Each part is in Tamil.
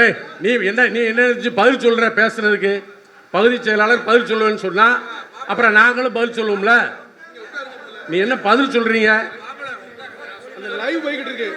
ஏய் நீ என்ன நீ என்ன நினைச்சு பதில் சொல்ற பேசுனதுக்கு பகுதி செயலாளர் பதில் சொல்லுவேன்னு சொன்னா அப்புறம் நாங்களும் பதில் சொல்லுவோம்ல? நீ என்ன பதில் சொல்றீங்க? அந்த லைவ் போய்கிட்டு இருக்கு.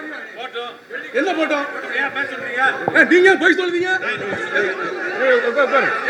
என்ன போட்டோம்? நீங்க போய் சொல்றீங்க?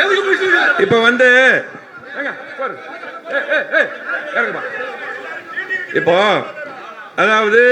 எதுக்கு போய் சொல்றீங்க? இப்ப வந்து. இப்போ அதாவது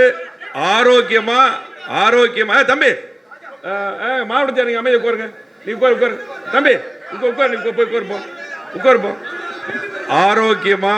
ஆரோக்கியமா ஆரோக்கியமா தம்பி மாவட்டத்தை அமைதியை மாவட்ட நீ உட்காரு உட்காரு. தம்பி உட்காரு உட்காரு நீ போய் கோருப்போம் உட்காருப்போம் ஆரோக்கியமா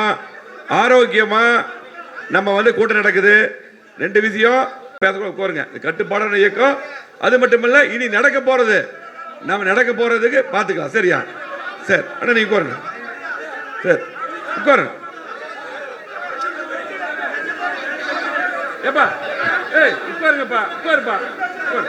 ஆரோக்கியமா நம்ம வந்து கூட்டம் நடக்குது. ரெண்டு விஷயம் பேச கோருங்க கட்டுப்பாடான இயக்கம் அது மட்டும் இல்லை இனி நடக்க போறது. நம்ம நடக்க போறதுக்கு பார்த்துக்கலாம் சரியா? சரி. அண்ணா நீங்க உட்காருங்க. சரி. உட்காருங்க ஏப்பா ஏய் உட்காருங்கப்பா உட்காருப்பா. உட்காரு.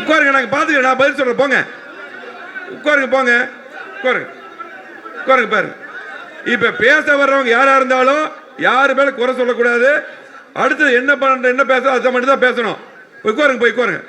உட்காருங்க நாங்கள் பாத்துக்கிறோம். நான் பதில் சொல்கிறேன் போங்க. உட்காருங்க போங்க. உட்காருங்க உட்காருங்க பாருங்க இப்போ பேச வர்றவங்க யாராக இருந்தாலும் யாரு மேலே குறை சொல்லக்கூடாது. அடுத்தது என்ன பண்ணுற என்ன பேச அதை மட்டும் தான் பேசணும். போய் உட்காருங்க போய் உட்காருங்க.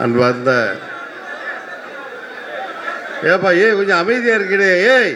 அன்பார்ந்த ஏப்பா ஏய் கொஞ்சம் அமைதியா இருக்கடே ஏய்.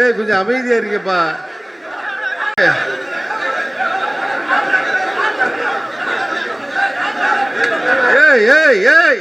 ஏய் கொஞ்சம் அமைதியா இருக்கேப்பா. ஏய் ஏய் ஏய்.